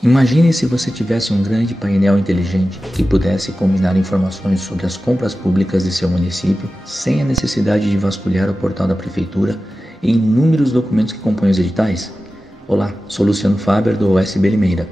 Imagine se você tivesse um grande painel inteligente que pudesse combinar informações sobre as compras públicas de seu município sem a necessidade de vasculhar o portal da prefeitura e inúmeros documentos que compõem os editais. Olá, sou Luciano Faber do OSB Limeira.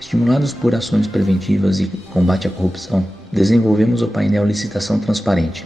Estimulados por ações preventivas e combate à corrupção, desenvolvemos o painel Licitação Transparente,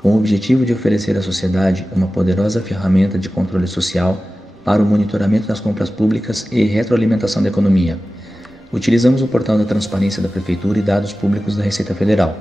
com o objetivo de oferecer à sociedade uma poderosa ferramenta de controle social para o monitoramento das compras públicas e retroalimentação da economia. Utilizamos o portal da transparência da Prefeitura e dados públicos da Receita Federal.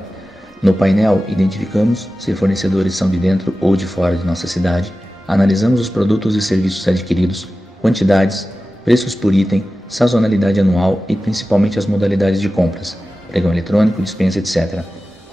No painel, identificamos se fornecedores são de dentro ou de fora de nossa cidade, analisamos os produtos e serviços adquiridos, quantidades, preços por item, sazonalidade anual e principalmente as modalidades de compras, pregão eletrônico, dispensa, etc.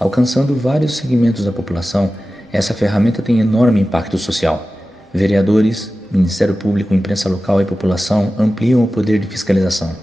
Alcançando vários segmentos da população, essa ferramenta tem enorme impacto social. Vereadores, Ministério Público, imprensa local e população ampliam o poder de fiscalização.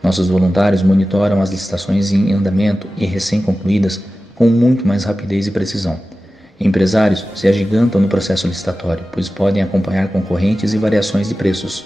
Nossos voluntários monitoram as licitações em andamento e recém-concluídas com muito mais rapidez e precisão. Empresários se agigantam no processo licitatório, pois podem acompanhar concorrentes e variações de preços.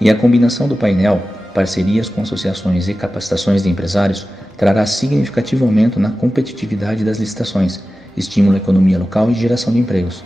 E a combinação do painel, parcerias com associações e capacitações de empresários trará significativo aumento na competitividade das licitações, estímulo à economia local e geração de empregos.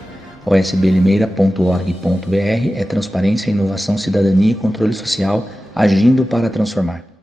osblimeira.org.br é transparência, inovação, cidadania e controle social agindo para transformar.